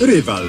Rywal.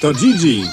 To Gigi.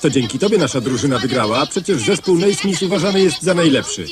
To dzięki tobie nasza drużyna wygrała, a przecież zespół Naismith uważany jest za najlepszy.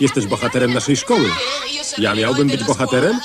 Jesteś bohaterem naszej szkoły. Ja miałbym być bohaterem?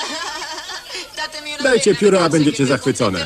Dajcie pióro, a będziecie zachwycone.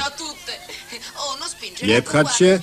Nie pchać się.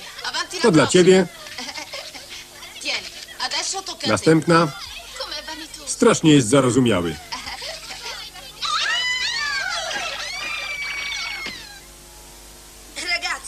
To dla ciebie. Następna. Strasznie jest zarozumiały.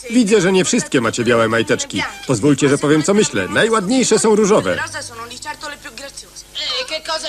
Widzę, że nie wszystkie macie białe majteczki. Pozwólcie, że powiem, co myślę. Najładniejsze są różowe.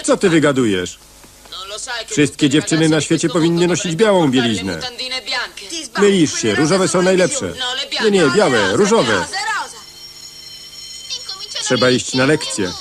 Co ty wygadujesz? Wszystkie dziewczyny na świecie powinny nosić białą bieliznę. Mylisz się, różowe są najlepsze. Nie, nie, białe, różowe. Trzeba iść na lekcję.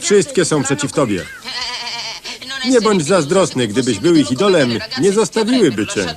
Wszystkie są przeciw tobie. Nie bądź zazdrosny, gdybyś był ich idolem, nie zostawiłyby cię.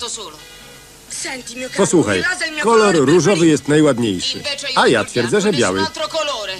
Posłuchaj, kolor różowy jest najładniejszy. A ja twierdzę, że biały.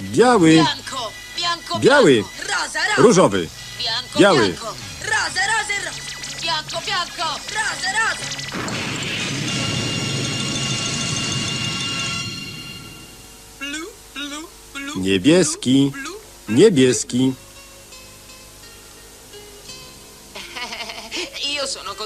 Biały, biały, różowy, biały. Niebieski, niebieski.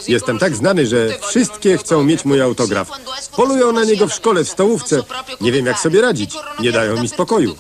Jestem tak znany, że wszystkie chcą mieć mój autograf. Polują na niego w szkole, w stołówce. Nie wiem, jak sobie radzić. Nie dają mi spokoju.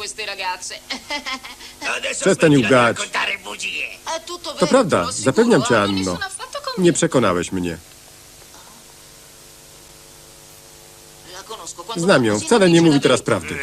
Przestań ugać. To prawda, zapewniam cię, Anno. Nie przekonałeś mnie. Znam ją, wcale nie mówi teraz prawdy.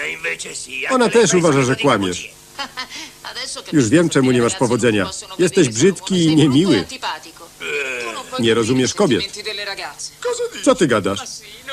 Ona też uważa, że kłamiesz. Już wiem, czemu nie masz powodzenia. Jesteś brzydki i niemiły. Nie rozumiesz kobiet. Co ty gadasz?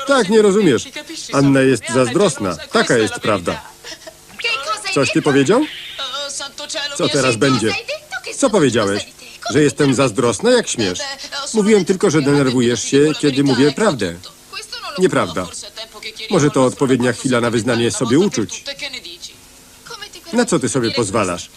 Tak, nie rozumiesz. Anna jest zazdrosna. Taka jest prawda. Coś ty powiedział? Co teraz będzie? Co powiedziałeś? Że jestem zazdrosna, jak śmiesz. Mówiłem tylko, że denerwujesz się, kiedy mówię prawdę. Nieprawda. Może to odpowiednia chwila na wyznanie sobie uczuć. Na co ty sobie pozwalasz?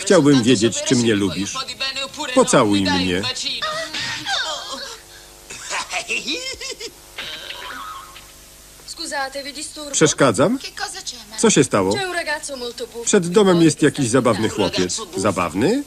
Chciałbym wiedzieć, czy mnie lubisz. Pocałuj mnie. Przeszkadzam? Co się stało? Przed domem jest jakiś zabawny chłopiec. Zabawny?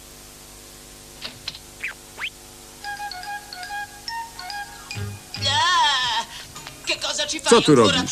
Co tu robisz?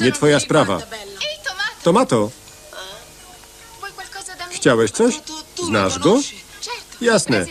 Nie twoja sprawa. Tomato, chciałeś coś? Znasz go? Jasne.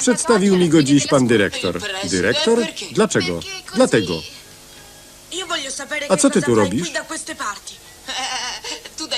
Przedstawił mi go dziś pan dyrektor. Dyrektor? Dlaczego? Dlatego. A co ty tu robisz?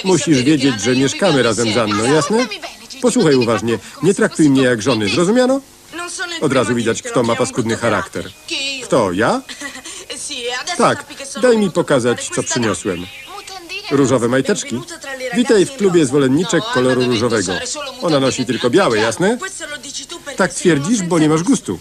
Musisz wiedzieć, że mieszkamy razem z Anną, jasne? Posłuchaj uważnie. Nie traktuj mnie jak żony, zrozumiano? Od razu widać, kto ma paskudny charakter. Kto, ja? Tak, daj mi pokazać, co przyniosłem. Różowe majteczki? Witaj w klubie zwolenniczek koloru różowego. Ona nosi tylko białe, jasne? Tak twierdzisz, bo nie masz gustu.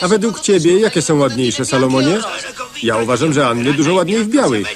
A według ciebie, jakie są ładniejsze, Salomonie? Ja uważam, że Anny dużo ładniej w białych.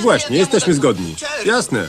Właśnie, jesteśmy zgodni. Jasne.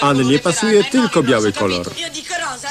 Annie pasuje tylko biały kolor,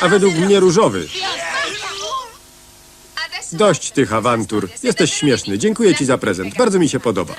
a według mnie różowy. Dość tych awantur. Jesteś śmieszny. Dziękuję ci za prezent. Bardzo mi się podoba.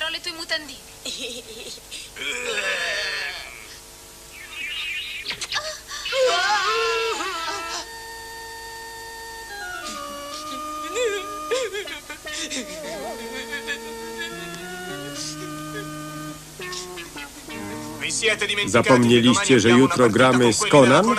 Zapomnieliście, że jutro gramy z Conan?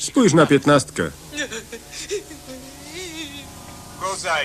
Spójrz na piętnastkę.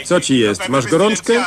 Co ci jest? Masz gorączkę?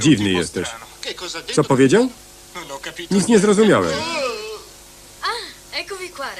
Dziwny jesteś. Co powiedział? Nic nie zrozumiałem.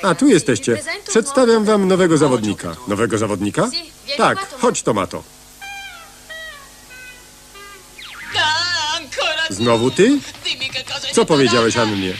A tu jesteście. Przedstawiam wam nowego zawodnika. Nowego zawodnika? Tak, chodź, Tomato. Znowu ty? Co powiedziałeś Annie?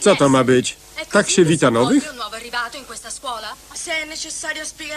Co to ma być? Tak się wita nowych?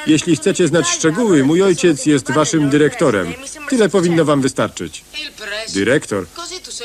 Jeśli chcecie znać szczegóły, mój ojciec jest waszym dyrektorem. Tyle powinno wam wystarczyć. Dyrektor?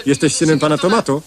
Jesteś synem pana Tomato?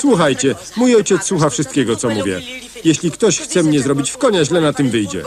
Słuchajcie, mój ojciec słucha wszystkiego, co mówię. Jeśli ktoś chce mnie zrobić w konia, źle na tym wyjdzie.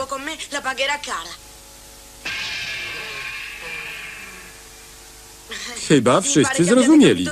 Chyba wszyscy zrozumieli.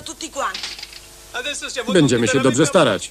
Będziemy się dobrze starać.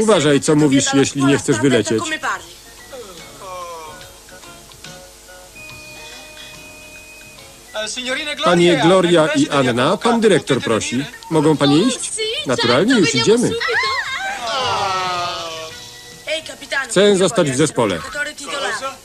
Uważaj, co mówisz, jeśli nie chcesz wylecieć. Panie Gloria i Anna, pan dyrektor prosi. Mogą panie iść? Naturalnie, już idziemy. Chcę zostać w zespole.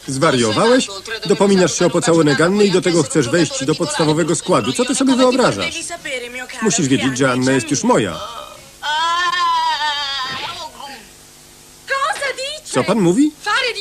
Zwariowałeś? Dopominasz się o pocałunek Anny i do tego chcesz wejść do podstawowego składu. Co ty sobie wyobrażasz? Musisz wiedzieć, że Anna jest już moja. Co pan mówi?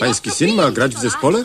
Pański syn ma grać w zespole?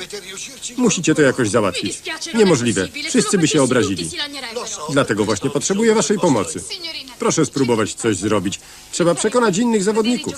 Musicie to jakoś załatwić. Niemożliwe. Wszyscy by się obrazili. Dlatego właśnie potrzebuję waszej pomocy. Proszę spróbować coś zrobić. Trzeba przekonać innych zawodników.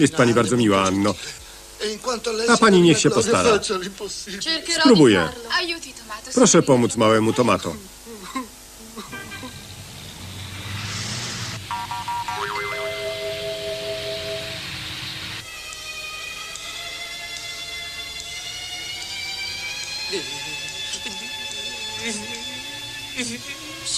Jest pani bardzo miła, Anno. A pani niech się postara. Spróbuję. Proszę pomóc małemu tomato.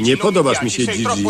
Nie podobasz mi się, Gigi.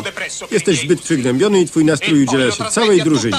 Jesteś zbyt przygnębiony i twój nastrój udziela się całej drużynie.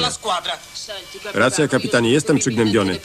Racja, kapitanie, jestem przygnębiony.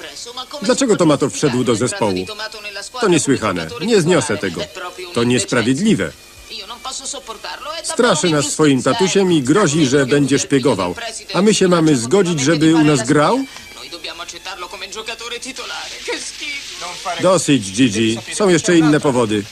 Dlaczego Tomato wszedł do zespołu? To niesłychane. Nie zniosę tego. To niesprawiedliwe. Straszy nas swoim tatusiem i grozi, że będzie szpiegował. A my się mamy zgodzić, żeby u nas grał? Dosyć, Gigi. Są jeszcze inne powody.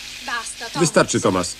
Wystarczy, Tomas.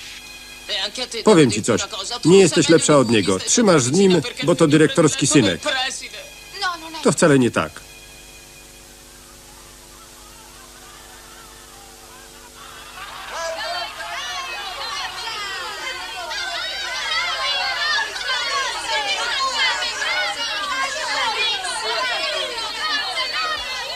Powiem ci coś. Nie jesteś lepsza od niego. Trzymasz z nim, bo to dyrektorski synek. To wcale nie tak.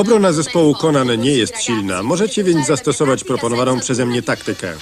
Obrona zespołu Conan nie jest silna. Możecie więc zastosować proponowaną przeze mnie taktykę.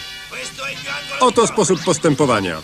Oto sposób postępowania.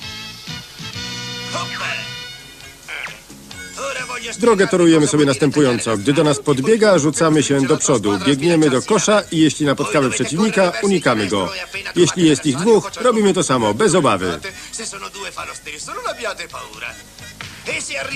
Drogę torujemy sobie następująco. Gdy do nas podbiega, rzucamy się do przodu. Biegniemy do kosza i jeśli napotkamy przeciwnika, unikamy go. Jeśli jest ich dwóch, robimy to samo, bez obawy.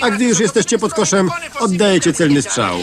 A gdy już jesteście pod koszem, oddajecie celny strzał.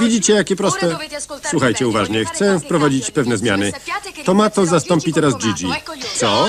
Widzicie, jakie proste? Słuchajcie uważnie, chcę wprowadzić pewne zmiany. Tomato zastąpi teraz Gigi. Co?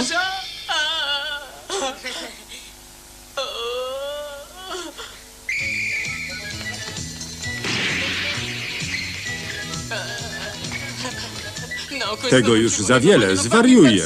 Tego już za wiele, zwariuję.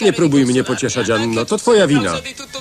Nie próbuj mnie pocieszać, Anno, to twoja wina.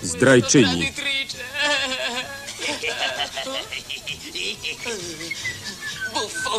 Zdrajczyni.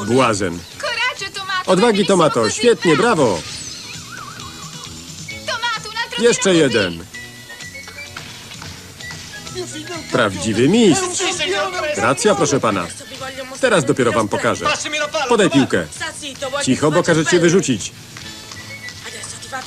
Błazen. Odwagi, Tomato, świetnie, brawo. Jeszcze jeden. Prawdziwy mistrz. Racja, proszę pana. Teraz dopiero wam pokażę. Podaj piłkę. Cicho, bo każę cię wyrzucić.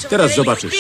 Teraz zobaczysz.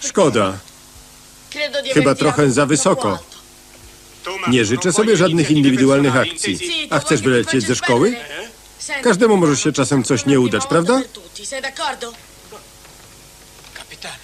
Szkoda. Chyba trochę za wysoko. Nie życzę sobie żadnych indywidualnych akcji. A chcesz wylecieć ze szkoły? Każdemu może się czasem coś nie udać, prawda?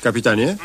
Kapitanie?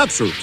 Naprzód!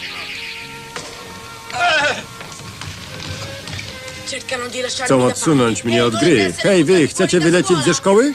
Chcą odsunąć mnie od gry. Hej, wy, chcecie wylecieć ze szkoły?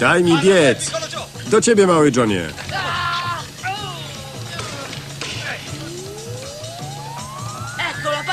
Daj mi biec. Do ciebie, mały Johnie.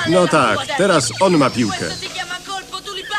No tak, teraz on ma piłkę.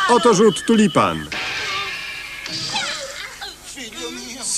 Oto rzut tulipan.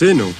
Synu.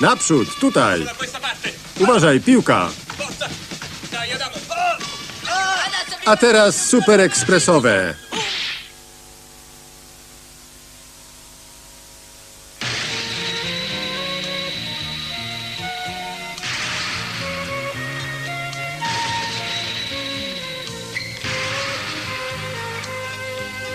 Naprzód, tutaj. Uważaj, piłka. A teraz super ekspresowe.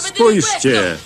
Spójrzcie.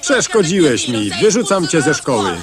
Przeszkodziłeś mi. Wyrzucam cię ze szkoły.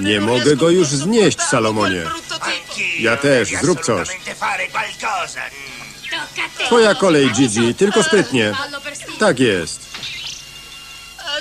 Nie non mogę go już znieść, Salomonie. Ja też, zrób coś. Twoja kolej, Gigi, tylko sprytnie. Tak jest.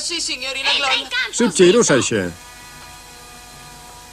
Sì, signorina Gloria. Szybciej, ruszaj się.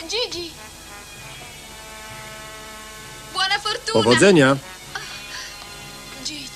Gigi. Buona fortuna. Powodzenia. Gigi.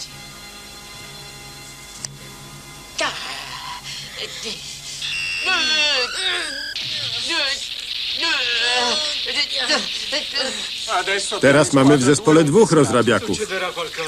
Teraz mamy w zespole dwóch rozrabiaków.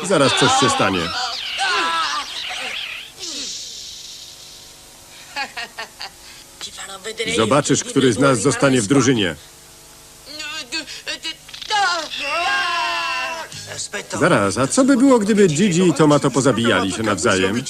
Zaraz coś się stanie. Zobaczysz, który z nas zostanie w drużynie. Zaraz, a co by było, gdyby Gigi i Tomato pozabijali się nawzajem?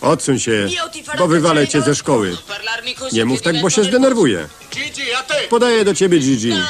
Odsuń się, bo wywalę cię ze szkoły. Nie mów tak, bo się zdenerwuję. Podaję do ciebie, Gigi. Tiro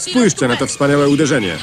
Spójrzcie na to wspaniałe uderzenie.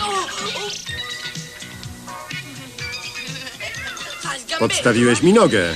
Podstawiłeś mi nogę.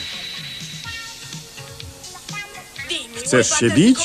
Chcesz się bić?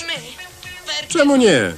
Czemu nie?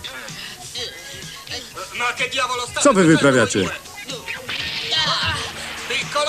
Sta Co wy wyprawiacie?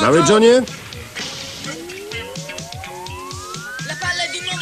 Mały Johnie?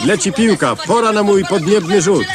Leci piłka, pora na mój podniebny rzut.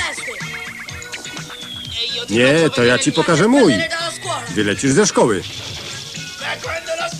Nie, to ja ci pokażę mój. Wylecisz ze szkoły.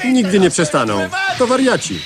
Nigdy nie przestaną. To wariaci.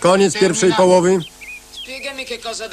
Koniec pierwszej połowy.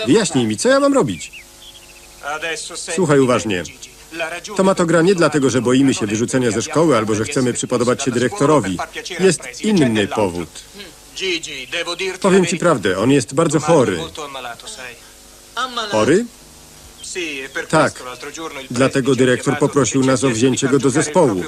Wyjaśnij mi, co ja mam robić. Słuchaj uważnie. Tomato gra nie dlatego, że boimy się wyrzucenia ze szkoły albo że chcemy przypodobać się dyrektorowi. Jest inny powód. Powiem ci prawdę, on jest bardzo chory. Chory? Tak. Dlatego dyrektor poprosił nas o wzięcie go do zespołu.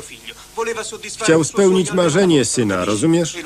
Chciał spełnić marzenie syna, rozumiesz?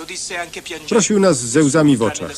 Prosił nas ze łzami w oczach.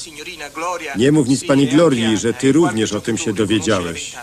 Nie mów nic pani Glorii, że ty również o tym się dowiedziałeś.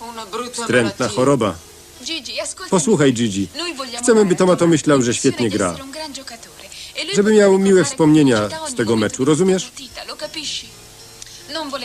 Una brutta Trętna malattia. choroba. Posłuchaj, Gigi. Chcemy, by Tomato myślał, że świetnie gra. E Żeby miał miłe wspomnienia z tego meczu, rozumiesz?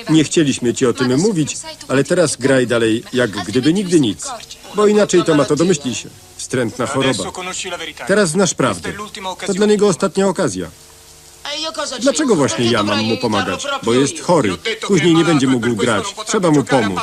Nie chcieliśmy ci o tym mówić, ale teraz graj dalej, jak gdyby nigdy nic. Bo inaczej Tomato domyśli się. Wstrętna choroba. Teraz znasz prawdę. To dla niego ostatnia okazja. E Dlaczego właśnie ja mam mu pomagać? Bo jest chory. Później nie będzie mógł grać. Trzeba mu pomóc.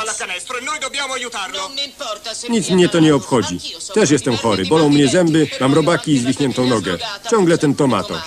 Se Nic mnie to nie obchodzi. Też jestem chory. Bolą mnie zęby, mam robaki i zwichniętą nogę. Ciągle ten tomato.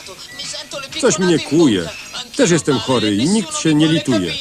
Coś mnie kłuje. Też jestem chory i nikt się nie lituje.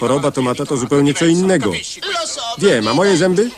Choroba tomata to zupełnie co innego. Wiem, a moje zęby?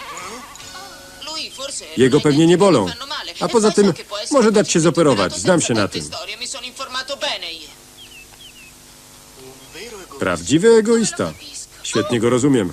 Jego pewnie nie bolą. A poza tym może dać się zoperować. Znam się na tym. Prawdziwy egoista. Świetnie go rozumiem.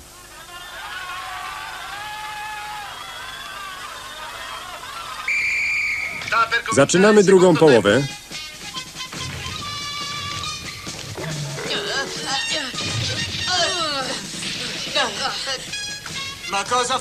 Zaczynamy drugą połowę.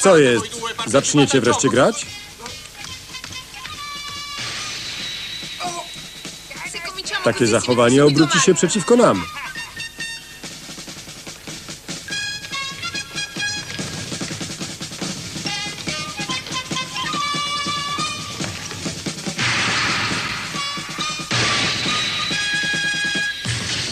Co jest? Zaczniecie wreszcie grać? Takie zachowanie obróci się przeciwko nam.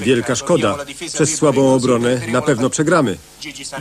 Wielka szkoda. Przez słabą obronę na pewno przegramy.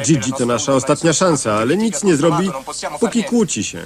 Gigi to nasza ostatnia szansa, ale nic nie zrobi, póki kłóci się.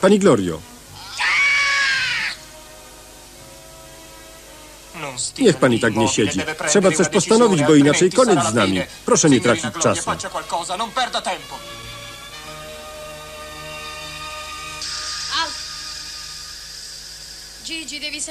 Pani Glorio, niech pani tak nie siedzi. Trzeba coś postanowić, bo inaczej koniec z nami. Proszę nie tracić czasu.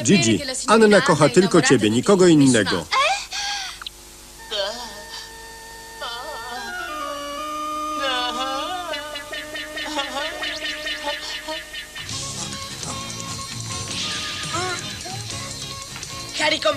Gigi, Anna kocha tylko ciebie, nikogo innego.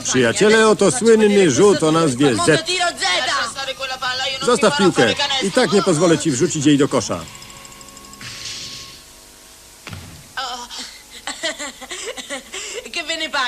Przyjaciele, oto słynny rzut o nazwie Z. Zostaw piłkę. I tak nie pozwolę ci wrzucić jej do kosza.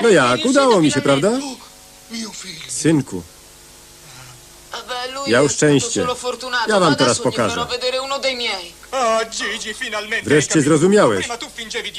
No jak, udało mi się, prawda? Synku, Ja szczęście. Ja wam teraz pokażę. Wreszcie zrozumiałeś.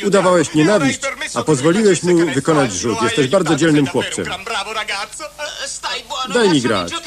Udawałeś e nienawiść, a pozwoliłeś mu wykonać rzut. Jesteś bardzo dzielnym chłopcem. Stai buono, Daj mi grać. vero.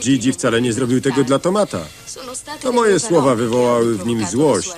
Gigi wcale nie zrobił tego dla Tomata. To moje słowa wywołały w nim złość.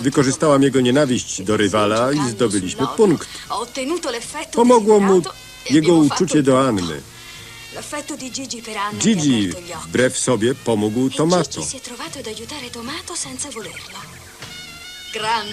Wykorzystałam jego nienawiść do rywala i zdobyliśmy punkt. Pomogło mu jego uczucie do Anny. Gigi, wbrew sobie, pomógł Tomato.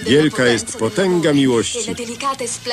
Wielka jest potęga miłości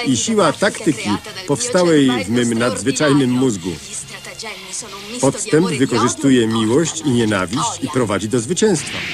i siła taktyki powstałej w mym nadzwyczajnym mózgu. Podstęp wykorzystuje miłość i nienawiść i prowadzi do zwycięstwa.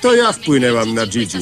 To ja wpłynęłam na Gigi.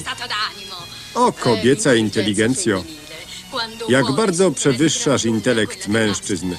O, kobieca inteligencjo. Jak bardzo przewyższasz intelekt mężczyzn.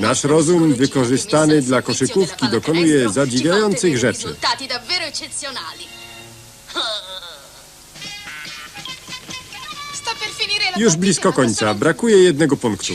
Nasz rozum wykorzystany dla koszykówki dokonuje zadziwiających rzeczy. Już blisko końca. Brakuje jednego punktu.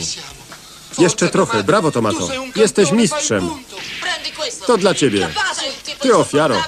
Jeszcze trochę. Brawo, Tomato. Jesteś mistrzem. To dla ciebie. Ty ofiaro.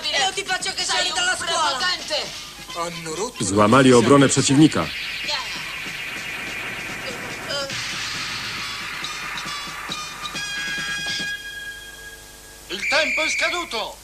Złamali obronę przeciwnika.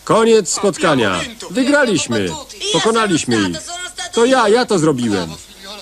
Koniec spotkania. Wygraliśmy. Pokonaliśmy ich. To ja, ja to zrobiłem.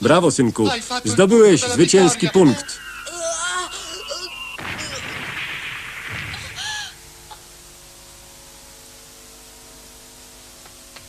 Brawo, synku. Zdobyłeś zwycięski punkt.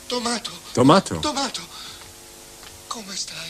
Tomato, Tomato?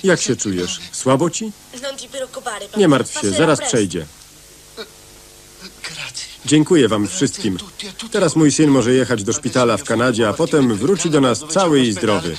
Jak się czujesz? Słabo ci? Nie martw się, zaraz przejdzie. Dziękuję wam wszystkim. Teraz mój syn może jechać do szpitala w Kanadzie, a potem wróci do nas cały i zdrowy.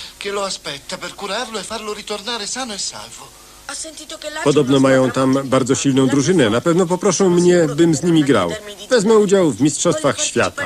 Podobno mają tam bardzo silną drużynę. Na pewno poproszą mnie, bym z nimi grał. Wezmę udział w Mistrzostwach Świata.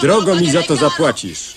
Drogo mi za to zapłacisz.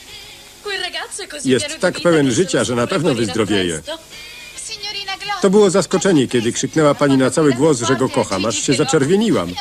Jest tak pełen życia, że na pewno wyzdrowieje. To było zaskoczenie, kiedy krzyknęła pani na cały głos, że go kocham, aż się zaczerwieniłam.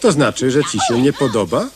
To znaczy, że ci się nie podoba?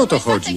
O to chodzi.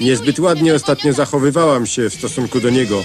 Niezbyt ładnie ostatnio zachowywałam się w stosunku do niego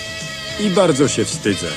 i bardzo się wstydzę.